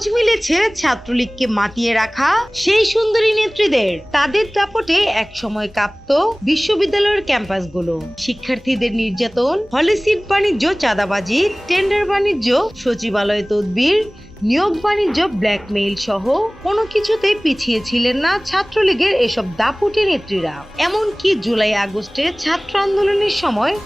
খোঁজ মিলেছে ছাত্রলীগকে মাতিয়ে রাখা সেই সুন্দরী নেত্রীদের। তাদের দাপটে একসময় কাঁপত বিশ্ববিদ্যালয়ের ক্যাম্পাসগুলো। শিক্ষার্থীদের নির্যাতন, হলে সিট বাণিজ্য, চাঁদাবাজি, টেন্ডার বাণিজ্য, সচিবালয় তদবির নিয়োগ বাণিজ্য ব্ল্যাকমেইল সহ কোনো কিছুতেই পিছিয়ে ছিলেন না ছাত্রলীগের এসব দাপুটে নেত্রীরা। এমনকি জুলাই আগস্টে ছাত্র আন্দোলনের সময়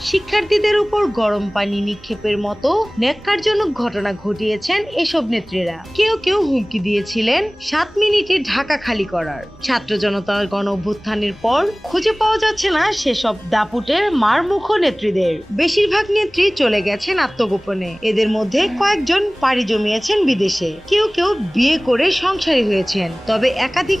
শিক্ষার্থীদের উপর গরম পানি নিক্ষেপের মতো ন্যাক্কারজনক ঘটনা ঘটিয়েছেন এসব নেত্রীরা। কেউ কেউ হুমকি দিয়েছিলেন সাত মিনিটে ঢাকা খালি করার। ছাত্র জনতার গণ অভ্যুত্থানের পর খুঁজে পাওয়া যাচ্ছে না সেসব দাপুটের মারমুখ নেত্রীদের। বেশিরভাগ নেত্রী চলে গেছেন আত্মগোপনে। এদের মধ্যে কয়েকজন পাড়ি জমিয়েছেন বিদেশে। কেউ কেউ বিয়ে করে সংসারী হয়েছেন। তবে একাধিক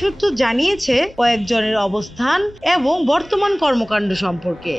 সূত্র জানিয়েছে কয়েকজনের অবস্থান এবং বর্তমান কর্মকাণ্ড সম্পর্কে।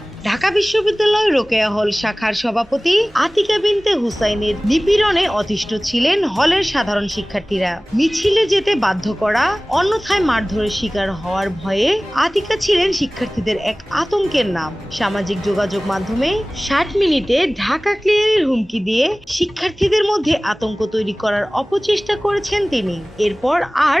ঢাকা বিশ্ববিদ্যালয় রোকেয়া হল শাখার সভাপতি আতিকা বিনতে হুসাইনের নিপীড়নে অতিষ্ঠ ছিলেন হলের সাধারণ শিক্ষার্থীরা। মিছিলে যেতে বাধ্য করা, অন্যথায় মারধরের শিকার হওয়ার ভয়ে আতিকা ছিলেন শিক্ষার্থীদের এক আতঙ্কের নাম। সামাজিক যোগাযোগ মাধ্যমে ষাট মিনিটে ঢাকা ক্লিয়ারের হুমকি দিয়ে শিক্ষার্থীদের মধ্যে আতঙ্ক তৈরি করার অপচেষ্টা করেছেন তিনি। এরপর আর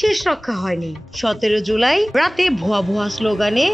শেষ রক্ষা হয়নি। সতেরো জুলাই রাতে ভুয়া ভুয়া স্লোগানে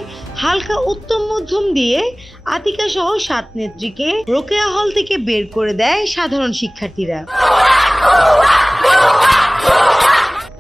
হালকা উত্তম মধ্যম দিয়ে আতিকা সহ সাত নেত্রীকে রোকেয়া হল থেকে বের করে দেয় সাধারণ শিক্ষার্থীরা।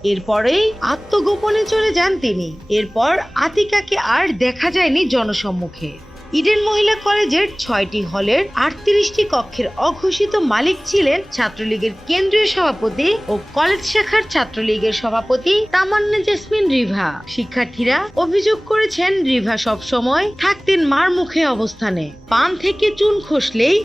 এরপরেই আত্মগোপনে চলে যান তিনি। এরপর আতিকাকে আর দেখা যায়নি জনসম্মুখে। ইডেন মহিলা কলেজের ছয়টি হলের আটত্রিশটি কক্ষের অঘোষিত মালিক ছিলেন ছাত্রলীগের কেন্দ্রীয় সভাপতি ও কলেজ শাখার ছাত্রলীগের সভাপতি তামান্না জেসমিন রিভা। শিক্ষার্থীরা অভিযোগ করেছেন রিভা সব সময় থাকতেন মার মুখে অবস্থানে। পান থেকে চুন খসলেই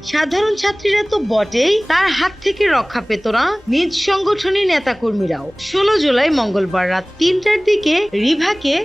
সাধারণ ছাত্রীরা তো বটেই তার হাত থেকে রক্ষা পেত না নিজ সংগঠনের নেতাকর্মীরাও। ষোলো জুলাই মঙ্গলবার রাত তিনটার দিকে রিভাকে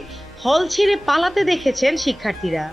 হল ছেড়ে পালাতে দেখেছেন শিক্ষার্থীরা।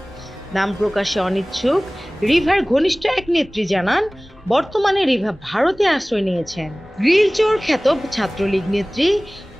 নাম প্রকাশে অনিচ্ছুক। রিভার ঘনিষ্ঠ এক নেত্রী জানান, বর্তমানে রিভা ভারতে আশ্রয় নিয়েছেন। গ্রিল চোর খ্যাত ছাত্রলীগ নেত্রী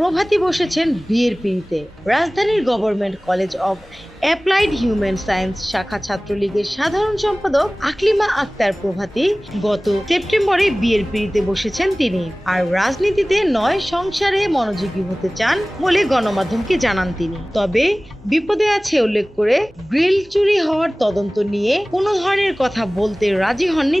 প্রভাতী বসেছেন বিয়ের পিড়িতে রাজধানীর government college of applied human science শাখা ছাত্রলীগের সাধারণ সম্পাদক আকলিমা আক্তার প্রভাতী গত সেপ্টেম্বরে বিয়ের পিড়িতে বসেছেন তিনি। আর রাজনীতিতে নয় সংসারে মনোযোগী হতে চান বলে গণমাধ্যমকে জানান তিনি। তবে বিপদে আছে উল্লেখ করে গ্রিল চুরি হওয়ার তদন্ত নিয়ে কোনো ধরনের কথা বলতে রাজি হননি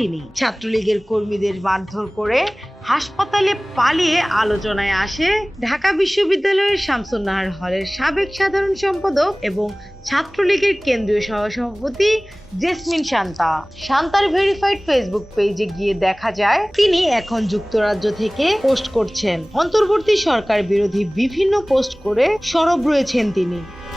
তিনি। ছাত্রলীগের কর্মীদের মারধর করে হাসপাতালে পালিয়ে আলোচনায় আসে ঢাকা বিশ্ববিদ্যালয়ের শামসুন্নাহার হলের সাবেক সাধারণ সম্পাদক এবং ছাত্রলীগের কেন্দ্রীয় সহসভাপতি জেসমিন শান্তা। শান্তার ভেরিফাইড ফেসবুক পেজে গিয়ে দেখা যায়, তিনি এখন যুক্তরাজ্য থেকে পোস্ট করছেন। অন্তর্বর্তী সরকার বিরোধী বিভিন্ন পোস্ট করে সরব রয়েছেন তিনি।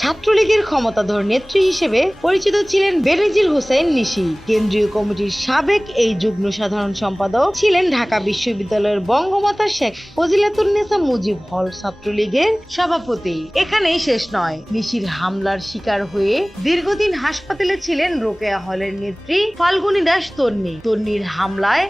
ছাত্রলীগের ক্ষমতাধর নেত্রী হিসেবে পরিচিত ছিলেন বেনজির হোসেন নিশি। কেন্দ্রীয় কমিটির সাবেক এই যুগ্ম সাধারণ সম্পাদক ছিলেন ঢাকা বিশ্ববিদ্যালয়ের বঙ্গমাতা শেখ ফজিলাতুন্নেসা মুজিব হল ছাত্রলীগের সভাপতি। এখানেই শেষ নয়। নিশির হামলার শিকার হয়ে দীর্ঘদিন হাসপাতালে ছিলেন রোকেয়া হলের নেত্রী ফাল্গুনী দাস তন্নি। তন্নির হামলায়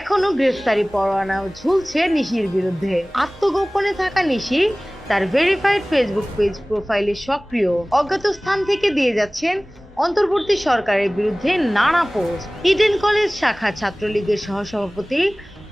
এখনও গ্রেফতারি পরোয়ানা ঝুলছে নিশির বিরুদ্ধে। আত্মগোপনে থাকা নিশি তার ভেরিফাইড ফেসবুক পেজ প্রোফাইলে সক্রিয়। অজ্ঞাত স্থান থেকে দিয়ে যাচ্ছেন অন্তর্বর্তী সরকারের বিরুদ্ধে নানা পোস্ট ইডেন কলেজ শাখা ছাত্রলীগের সহসভাপতি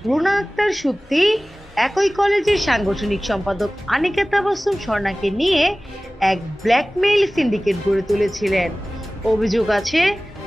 রুনা আক্তার সুপ্তি, একই কলেজের সাংগঠনিক সম্পাদক আনিকা তাবাসুম স্বর্ণাকে নিয়ে এক ব্ল্যাকমেইল সিন্ডিকেট গড়ে তুলেছিলেন। অভিযোগ আছে,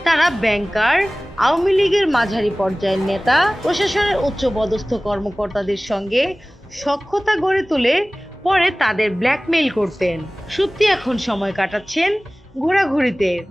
তারা ব্যাংকার, আওয়ামী লীগের মাঝারি পর্যায়ের নেতা, প্রশাসনের উচ্চপদস্থ কর্মকর্তাদের সঙ্গে সখ্যতা গড়ে তুলে পরে তাদের ব্ল্যাকমেইল করতেন। সত্যি এখন সময় কাটাচ্ছেন ঘোরাঘুরিতে।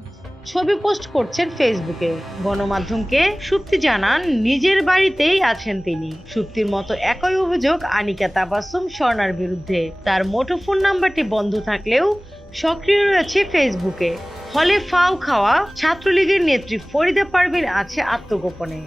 ছবি পোস্ট করছেন ফেসবুকে। গণমাধ্যমকে সুপ্তি জানান, নিজের বাড়িতেই আছেন তিনি। সুপ্তির মতো একই অভিযোগ আনিকা তাবাসুম স্বর্ণার বিরুদ্ধে। তার মুঠোফোন নাম্বারটি বন্ধ থাকলেও সক্রিয় রয়েছে ফেসবুকে। ফলে ফাও খাওয়া ছাত্রলীগের নেত্রী ফরিদা পারভিন আছে আত্মগোপনে।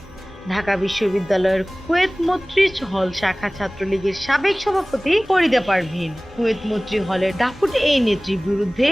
ঢাকা বিশ্ববিদ্যালয়ের কুয়েত মৈত্রী হল শাখা ছাত্রলীগের সাবেক সভাপতি ফরিদা পারভিন। কুয়েত মৈত্রী হলের দাপুট এই নেত্রীর বিরুদ্ধে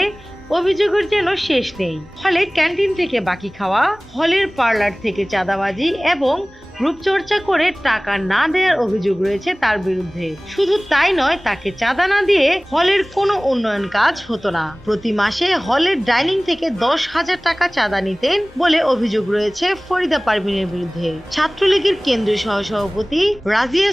অভিযোগের যেন শেষ নেই। ফলে ক্যান্টিন থেকে বাকি খাওয়া, হলের পার্লার থেকে চাঁদাবাজি এবং রূপচর্চা করে টাকা না দেওয়ার অভিযোগ রয়েছে তার বিরুদ্ধে। শুধু তাই নয়, তাকে চাঁদা না দিয়ে হলের কোনো উন্নয়ন কাজ হতো না। প্রতি মাসে হলের ডাইনিং থেকে দশ হাজার টাকা চাঁদা নিতেন বলে অভিযোগ রয়েছে ফরিদা পারভিনের বিরুদ্ধে। ছাত্রলীগের কেন্দ্রীয় সহসভাপতি রাজিয়া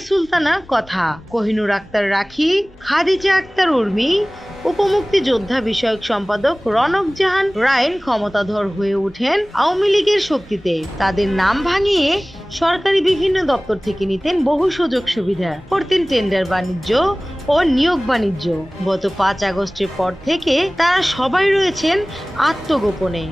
সুলতানা কথা। কোহিনুর আক্তার রাখি, খাদিজা আক্তার উর্মি উপমুক্তি যোদ্ধা বিষয়ক সম্পাদক রনক জাহান রায়ন ক্ষমতাধর হয়ে ওঠেন আওয়ামী লীগের শক্তিতে। তাদের নাম ভাঙিয়ে সরকারি বিভিন্ন দপ্তর থেকে নিতেন বহু সুযোগ সুবিধা। করতেন টেন্ডার বাণিজ্য ও নিয়োগ বাণিজ্য। গত পাঁচ আগস্টের পর থেকে তারা সবাই রয়েছেন আত্মগোপনে।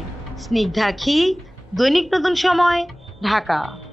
স্নিগ্ধাখি দৈনিক নতুন সময়, ঢাকা।